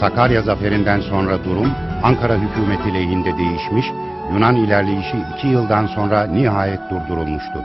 Sakarya zaferinden sonra durum Ankara hükümeti lehinde değişmiş, Yunan ilerleyişi iki yıldan sonra nihayet durdurulmuştu.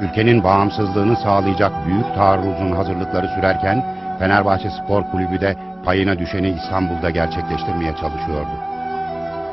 Ülkenin bağımsızlığını sağlayacak büyük taarruzun hazırlıkları sürerken Fenerbahçe Spor Kulübü de payına düşeni İstanbul'da gerçekleştirmeye çalışıyordu.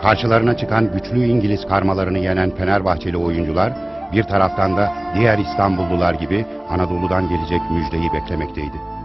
Karşılarına çıkan güçlü İngiliz karmalarını yenen Fenerbahçeli oyuncular bir taraftan da diğer İstanbullular gibi Anadolu'dan gelecek müjdeyi beklemekteydi.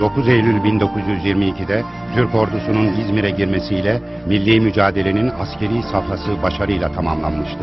9 Eylül 1922'de Türk ordusunun İzmir'e girmesiyle milli mücadelenin askeri safhası başarıyla tamamlanmıştı.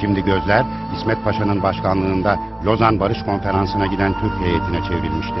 Şimdi gözler İsmet Paşa'nın başkanlığında Lozan Barış Konferansı'na giden Türk heyetine çevrilmişti.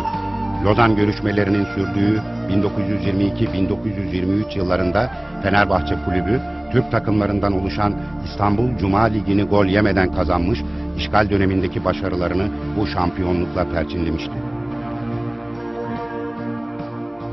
Lozan görüşmelerinin sürdüğü 1922-1923 yıllarında Fenerbahçe Kulübü Türk takımlarından oluşan İstanbul Cuma Ligi'ni gol yemeden kazanmış, işgal dönemindeki başarılarını bu şampiyonlukla perçinlemişti.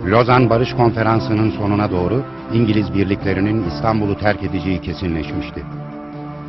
Lozan Barış Konferansı'nın sonuna doğru İngiliz birliklerinin İstanbul'u terk edeceği kesinleşmişti.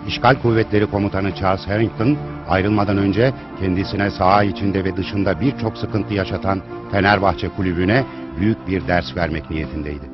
İşgal Kuvvetleri Komutanı Charles Harrington ayrılmadan önce kendisine saha içinde ve dışında birçok sıkıntı yaşatan Fenerbahçe kulübüne büyük bir ders vermek niyetindeydi.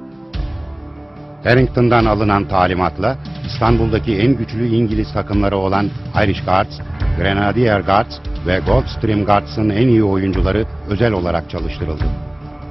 Harrington'dan alınan talimatla İstanbul'daki en güçlü İngiliz takımları olan Irish Guards, Grenadier Guards ve Goldstream Guards'ın en iyi oyuncuları özel olarak çalıştırıldı.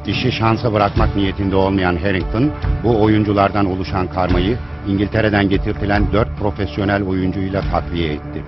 İşi şansa bırakmak niyetinde olmayan Harrington, bu oyunculardan oluşan karmayı İngiltere'den getirtilen dört profesyonel oyuncuyla takviye etti.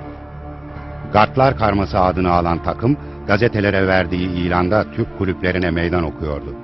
Gardlar karması adını alan takım, gazetelere verdiği ilanda Türk kulüplerine meydan okuyordu.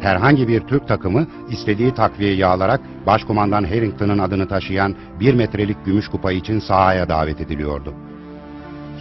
Herhangi bir Türk takımı istediği takviyeyi alarak Başkumandan Harrington'ın adını taşıyan bir metrelik gümüş kupa için sahaya davet ediliyordu.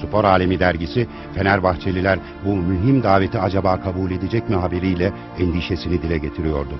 Spor Alemi dergisi Fenerbahçeliler bu mühim daveti acaba kabul edecek mi haberiyle endişesini dile getiriyordu.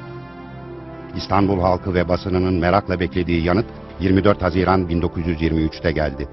İstanbul halkı ve basınının merakla beklediği yanıt 24 Haziran 1923'te geldi.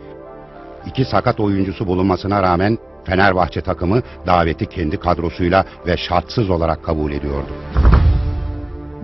İki sakat oyuncusu bulunmasına rağmen Fenerbahçe takımı daveti kendi kadrosuyla ve şartsız olarak kabul ediyordu.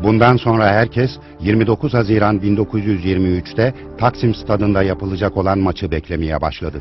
Bundan sonra herkes 29 Haziran 1923'te Taksim Stadında yapılacak olan maçı beklemeye başladı.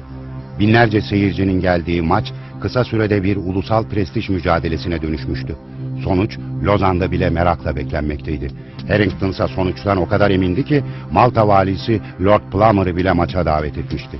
Binlerce seyircinin geldiği maç kısa sürede bir ulusal prestij mücadelesine dönüşmüştü. Sonuç Lozan'da bile merakla beklenmekteydi. Harrington ise sonuçtan o kadar emindi ki Malta valisi Lord Plummer'ı bile maça davet etmişti.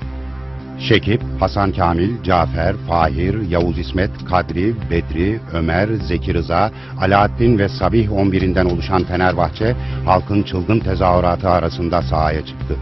Şekip, Hasan Kamil, Cafer, Fahir, Yavuz İsmet, Kadri, Bedri, Ömer, Zeki Rıza, Alaaddin ve Sabih 11'inden oluşan Fenerbahçe halkın çılgın tezahüratı arasında sahaya çıktı.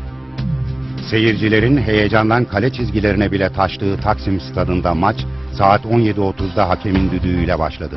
Seyircilerin heyecandan kale çizgilerine bile taştığı Taksim Stadında maç saat 17.30'da hakemin düdüğüyle başladı.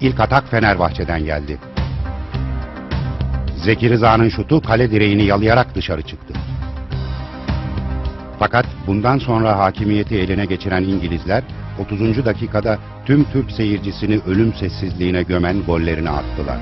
İlk atak Fenerbahçe'den geldi. Zeki Rıza'nın şutu kale direğini yalayarak dışarı çıktı. Fakat bundan sonra hakimiyeti eline geçiren İngilizler 30. dakikada tüm Türk seyircisini ölüm sessizliğine gömen gollerini attılar.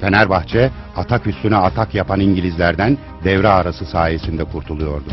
Fenerbahçe atak üstüne atak yapan İngilizlerden devre arası sayesinde kurtuluyordu.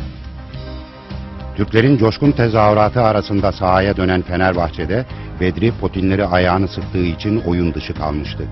Türklerin coşkun tezahüratı arasında sahaya dönen Fenerbahçe'de Bedri Potinleri ayağını sıktığı için oyun dışı kalmıştı.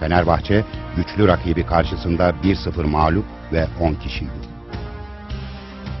Fenerbahçe güçlü rakibi karşısında 1-0 mağlup ve 10 kişiydi.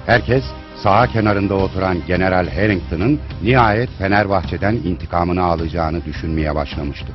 Herkes saha kenarında oturan General Harrington'ın nihayet Fenerbahçe'den intikamını alacağını düşünmeye başlamıştı.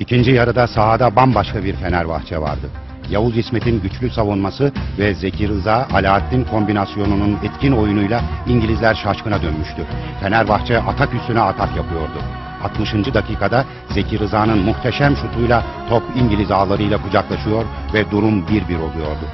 İkinci yarıda sahada bambaşka bir Fenerbahçe vardı. Yavuz İsmet'in güçlü savunması ve Zeki Rıza Alaaddin kombinasyonunun etkin oyunuyla İngilizler şaşkına dönmüştü. Fenerbahçe atak üstüne atak yapıyordu. 60. dakikada Zeki Rıza'nın muhteşem şutuyla top İngiliz ağlarıyla kucaklaşıyor ve durum 1-1 oluyordu.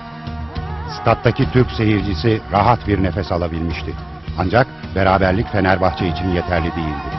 Stat'taki Türk seyircisi rahat bir nefes alabilmişti. Ancak beraberlik Fenerbahçe için yeterli değildi.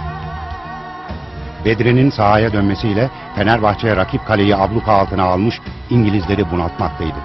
Bedri'nin sahaya dönmesiyle Fenerbahçe rakip kaleyi abluka altına almış İngilizleri bunaltmaktaydı.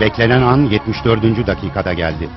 Beklenen an 74. dakikada geldi.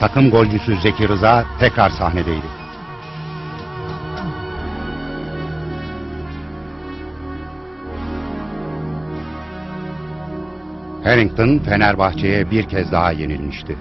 Takım golcüsü Zeki Rıza tekrar sahnedeydi. Harrington Fenerbahçe'ye bir kez daha yenilmişti.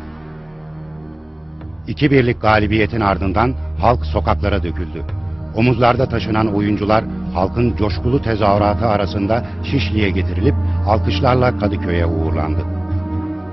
İki birlik galibiyetin ardından halk sokaklara döküldü. Omuzlarda taşınan oyuncular halkın coşkulu tezahüratı arasında Şişli'ye getirilip alkışlarla Kadıköy'e uğurlandı.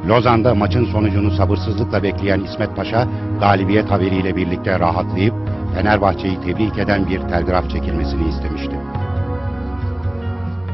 Lozan'da maçın sonucunu sabırsızlıkla bekleyen İsmet Paşa galibiyet haberiyle birlikte rahatlayıp Fenerbahçe'yi tebrik eden bir telgraf çekilmesini istemişti.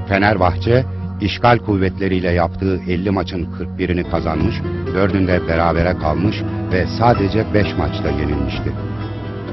Fenerbahçe, işgal kuvvetleriyle yaptığı 50 maçın 41'ini kazanmış, 4'ünde berabere kalmış ve sadece 5 maçta yenilmişti.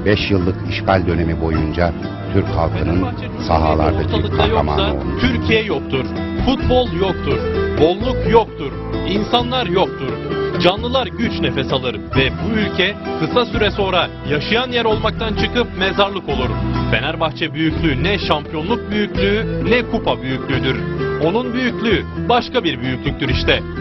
5 yıllık işgal dönemi boyunca Türk halkının sahalardaki kahramanı olmuş. Türkiye yoktur. Futbol yoktur. Bolluk yoktur. İnsanlar yoktur. Canlılar güç nefes alır ve bu ülke kısa süre sonra yaşayan yer olmaktan çıkıp mezarlık olur. Fenerbahçe büyüklüğü ne şampiyonluk büyüklüğü ne kupa büyüklüğüdür. Onun büyüklüğü başka bir büyüklüktür işte.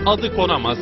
Adı konamaz.